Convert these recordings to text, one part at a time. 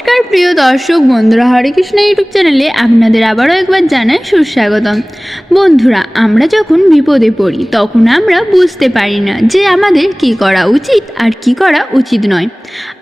নমস্কার, প্রিয় দর্শক বন্ধুরা, হরে কৃষ্ণ ইউটিউব চ্যানেলে আপনাদের আবারও একবার জানাই সুস্বাগতম। বন্ধুরা, আমরা যখন বিপদে পড়ি, তখন আমরা বুঝতে পারি না যে আমাদের কি করা উচিত আর কি করা উচিত নয়।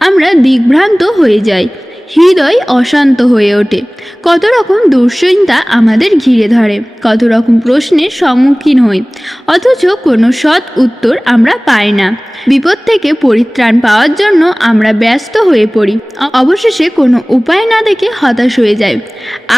আমরা দিগভ্রান্ত হয়ে যাই। হৃদয় অশান্ত হয়ে ওঠে। কত রকম দুশ্চিন্তা আমাদের ঘিরে ধরে, কত রকম প্রশ্নের সম্মুখীন হই। অথচ কোনো সৎ উত্তর আমরা পাই না। বিপদ থেকে পরিত্রাণ পাওয়ার জন্য আমরা ব্যস্ত হয়ে পড়ি। অবশেষে কোনো উপায় না দেখে হতাশ হয়ে যাই।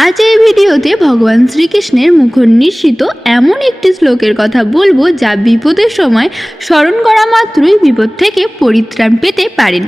আজ এই ভিডিওতে ভগবান শ্রীকৃষ্ণের মুখনিশ্চিত এমন একটি শ্লোকের কথা বলব যা বিপদের সময় স্মরণ করা মাত্রই বিপদ থেকে পরিত্রাণ পেতে পারেন।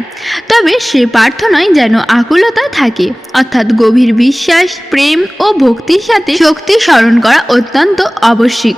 তবে সে প্রার্থনায় যেন আকুলতা থাকে। অর্থাৎ গভীর বিশ্বাস, প্রেম ও ভক্তির সাথে শক্তি স্মরণ করা অত্যন্ত আবশ্যিক।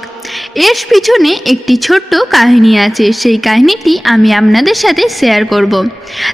এর পিছনে একটি ছোট্ট কাহিনী আছে, সেই কাহিনীটি আমি আপনাদের সাথে শেয়ার করব।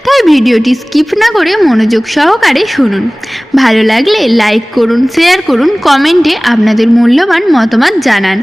তাই ভিডিওটি স্কিপ না করে মনোযোগ সহকারে শুনুন। ভালো লাগলে লাইক করুন শেয়ার করুন কমেন্টে আপনাদের মূল্যবান মতামত জানান।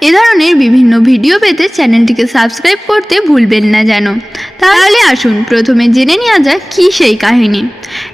এ ধরনের বিভিন্ন ভিডিও পেতে চ্যানেলটিকে সাবস্ক্রাইব করতে ভুলবেন না যেন। তাহলে আসুন প্রথমে জেনে নেওয়া যাক কী সেই কাহিনী।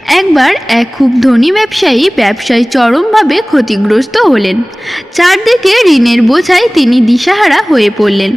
একবার এক খুব ধনী ব্যবসায়ী ব্যবসায় চরমভাবে ক্ষতিগ্রস্ত হলেন। চারদিকে ঋণের বোঝায় তিনি দিশাহারা হয়ে পড়লেন।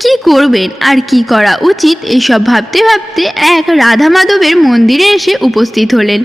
কি করবেন আর কি করা উচিত এসব ভাবতে ভাবতে এক রাধা মাধবের মন্দিরে এসে উপস্থিত হলেন।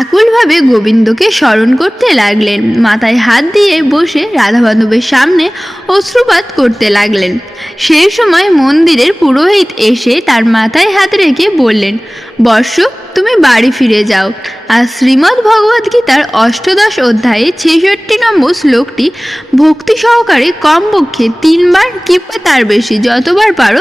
আকুলভাবে গোবিন্দকে স্মরণ করতে লাগলেন। মাথায় হাত দিয়ে বসে রাধা মাধবের সামনে অশ্রুপাত করতে লাগলেন। সেই সময় মন্দিরের পুরোহিত এসে তার মাথায় হাত রেখে বললেন, বর্ষ, তুমি বাড়ি ফিরে যাও। আর শ্রীমদ্ ভগবদ্ গীতার অষ্টদশ অধ্যায়ে ছেষট্টি নম্বর শ্লোকটি ভক্তি সহকারে কমপক্ষে তিনবার কিংবা তার বেশি যতবার পারো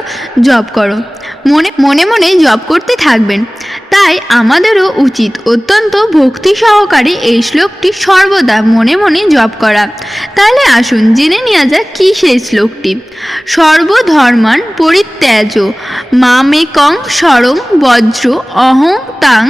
জপ করো। মনে মনে মনে জপ করতে থাকবেন। তাই আমাদেরও উচিত অত্যন্ত ভক্তি সহকারে এই শ্লোকটি সর্বদা মনে মনে জপ করা। তাহলে আসুন, জেনে নেওয়া যাক কী সেই শ্লোকটি। সর্বধর্মান পরিত্যাজ, মামেকং সরং বজ্র, অহং তাং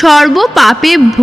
সর্বপাপেভ্য,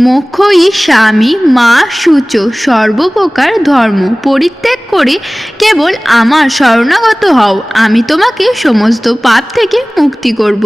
মোক্ষ স্বামী মা সূচ, সর্বপ্রকার ধর্ম, পরিত্যাগ করে কেবল আমার শরণাগত হও, আমি তোমাকে সমস্ত পাপ থেকে মুক্তি করব।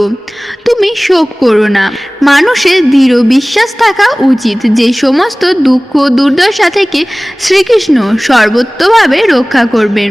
তুমি শোক করো না। মানুষের দৃঢ় বিশ্বাস থাকা উচিত যে সমস্ত দুঃখ দুর্দশা থেকে শ্রীকৃষ্ণ সর্বত্রভাবে রক্ষা করবেন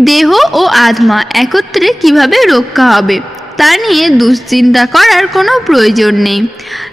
দেহ ও আত্মা একত্রে কীভাবে রক্ষা হবে, তা নিয়ে দুশ্চিন্তা করার কোনো প্রয়োজন নেই।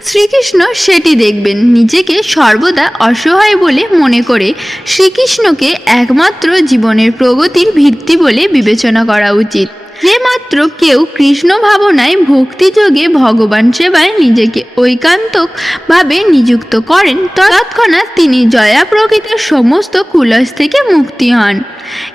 শ্রীকৃষ্ণ সেটি দেখবেন, নিজেকে সর্বদা অসহায় বলে মনে করে শ্রীকৃষ্ণকে একমাত্র জীবনের প্রগতির ভিত্তি বলে বিবেচনা করা উচিত। যে মাত্র কেউ কৃষ্ণ ভাবনায় ভক্তিযোগে ভগবান সেবায় নিজেকে ঐকান্তকভাবে নিযুক্ত করেন, তৎক্ষণাৎ তিনি জয়া প্রকৃতির সমস্ত কুলস থেকে মুক্তি হন।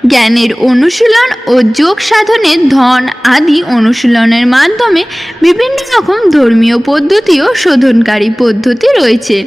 জ্ঞানের অনুশীলন ও যোগ সাধনের ধন আদি অনুশীলনের মাধ্যমে বিভিন্ন রকম ধর্মীয় পদ্ধতি ও শোধনকারী পদ্ধতি রয়েছে।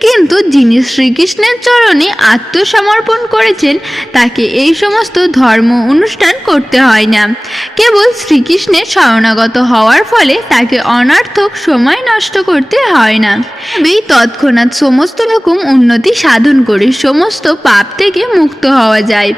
কিন্তু যিনি শ্রীকৃষ্ণের চরণে আত্মসমর্পণ করেছেন, তাকে এই সমস্ত ধর্ম অনুষ্ঠান করতে হয় না। কেবল শ্রীকৃষ্ণের শরণাগত হওয়ার ফলে তাকে অনার্থক সময় নষ্ট করতে হয় না। তবেই তৎক্ষণাৎ সমস্ত রকম উন্নতি সাধন করে সমস্ত পাপ থেকে মুক্ত হওয়া যায়।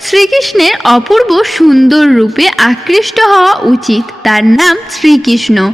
শ্রীকৃষ্ণের অপূর্ব সুন্দর রূপে আকৃষ্ট হওয়া উচিত, তার নাম শ্রীকৃষ্ণ।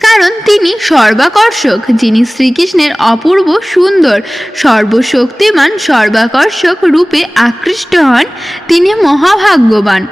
কারণ তিনি সর্বাকর্ষক, যিনি শ্রীকৃষ্ণের অপূর্ব সুন্দর, সর্বশক্তিমান সর্বাকর্ষক রূপে আকৃষ্ট হন, তিনি মহাভাগ্যবান।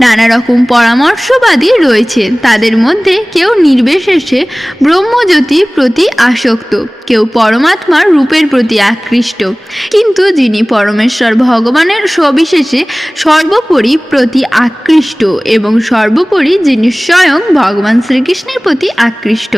নানা রকম পরামর্শবাদী রয়েছে। তাদের মধ্যে কেউ নির্বিশেষে ব্রহ্মজ্যোতির প্রতি আসক্ত। কেউ পরমাত্মার রূপের প্রতি আকৃষ্ট। কিন্তু যিনি পরমেশ্বর ভগবানের সবিশেষে সর্বোপরি প্রতি আকৃষ্ট এবং সর্বোপরি যিনি স্বয়ং ভগবান শ্রীকৃষ্ণের প্রতি আকৃষ্ট,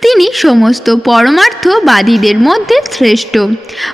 তিনি সমস্ত পরমার্থবাদীদের মধ্যে শ্রেষ্ঠ।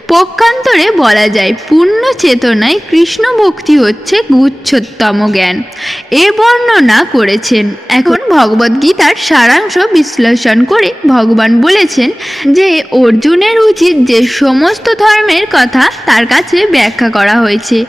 পক্ষান্তরে বলা যায়, পূর্ণ চেতনায় কৃষ্ণ ভক্তি হচ্ছে গুচ্ছতম জ্ঞান। এ বর্ণনা করেছেন এখন ভগবদ্গীতার সারাংশ বিশ্লেষণ করে ভগবান বলেছেন যে অর্জুনের উচিত যে সমস্ত ধর্মের কথা তার কাছে ব্যাখ্যা করা হয়েছে।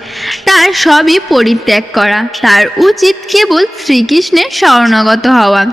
তার সবই পরিত্যাগ করা। তার উচিত কেবল শ্রীকৃষ্ণের শরণাগত হওয়া।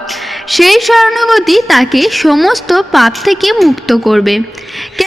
সেই শরণাগতি তাকে সমস্ত পাপ থেকে মুক্ত করবে।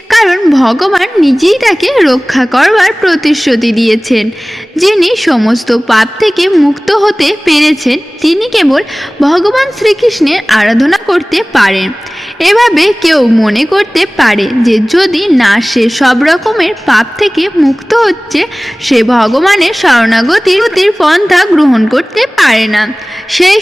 কারণ ভগবান নিজেই তাকে রক্ষা করবার প্রতিশ্রুতি দিয়েছেন। যিনি সমস্ত পাপ থেকে মুক্ত হতে পেরেছেন, তিনি কেবল ভগবান শ্রীকৃষ্ণের আরাধনা করতে পারেন। এভাবে কেউ মনে করতে পারে যে যদি না সে সব রকমের পাপ থেকে মুক্ত হচ্ছে, সে ভগবানের শরণাগতির পন্থা গ্রহণ করতে পারে না। সেই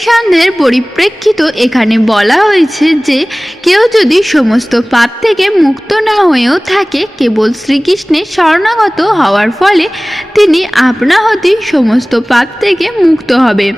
সন্দেহের পরিপ্রেক্ষিত এখানে বলা হয়েছে যে কেউ যদি সমস্ত পাপ থেকে মুক্ত না হয়েও থাকে, কেবল শ্রীকৃষ্ণের শরণাগত হওয়ার ফলে তিনি আপনা হতেই সমস্ত পাপ থেকে মুক্ত হবে।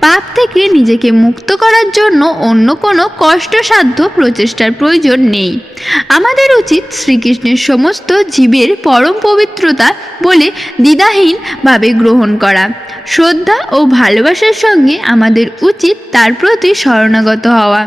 পাপ থেকে নিজেকে মুক্ত করার জন্য অন্য কোনো কষ্টসাধ্য প্রচেষ্টার প্রয়োজন নেই। আমাদের উচিত শ্রীকৃষ্ণের সমস্ত জীবের পরম পবিত্রতা বলে দ্বিধাহীনভাবে গ্রহণ করা। শ্রদ্ধা ও ভালোবাসার সঙ্গে আমাদের উচিত তার প্রতি শরণাগত হওয়া।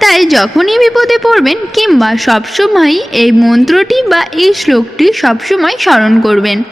তাই যখনই বিপদে পড়বেন কিংবা সবসময়ই এই মন্ত্রটি বা এই শ্লোকটি সবসময় স্মরণ করবেন।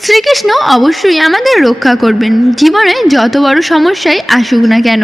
শ্রীকৃষ্ণ অবশ্যই আমাদের রক্ষা করবেন। জীবনে যত বড় সমস্যাই আসুক না কেন?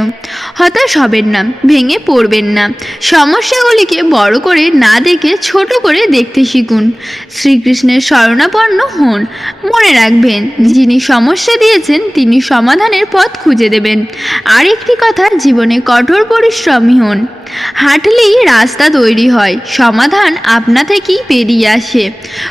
হতাশ হবেন না, ভেঙে পড়বেন না। সমস্যাগুলিকে বড় করে না দেখে ছোট করে দেখতে শিখুন। শ্রীকৃষ্ণের শরণাপন্ন হন। মনে রাখবেন, যিনি সমস্যা দিয়েছেন, তিনি সমাধানের পথ খুঁজে দেবেন। আরেকটি কথা, জীবনে কঠোর পরিশ্রমী হন। হাঁটলেই রাস্তা তৈরি হয়, সমাধান আপনা থেকেই বেরিয়ে আসে।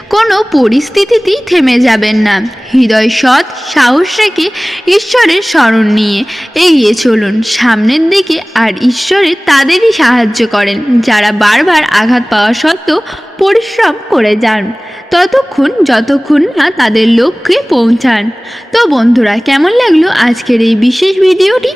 কোনো পরিস্থিতিতেই থেমে যাবেন না। হৃদয় সৎ, সাহস রেখে ঈশ্বরের স্মরণ নিয়ে। এগিয়ে চলুন। সামনের দিকে আর ঈশ্বরে তাদেরই সাহায্য করেন, যারা বারবার আঘাত পাওয়া সত্ত্বেও পরিশ্রম করে যান। ততক্ষণ, যতক্ষণ না তাদের লক্ষ্যে পৌঁছান। তো বন্ধুরা, কেমন লাগল আজকের এই বিশেষ ভিডিওটি?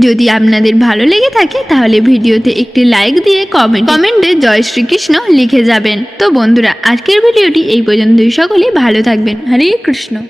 যদি আপনাদের ভালো লেগে থাকে, তাহলে ভিডিওতে একটি লাইক দিয়ে কমেন্ট, কমেন্টে জয় শ্রীকৃষ্ণ লিখে যাবেন। তো বন্ধুরা, আজকের ভিডিওটি এই পর্যন্তই। সকলে ভালো থাকবেন। হরে কৃষ্ণ।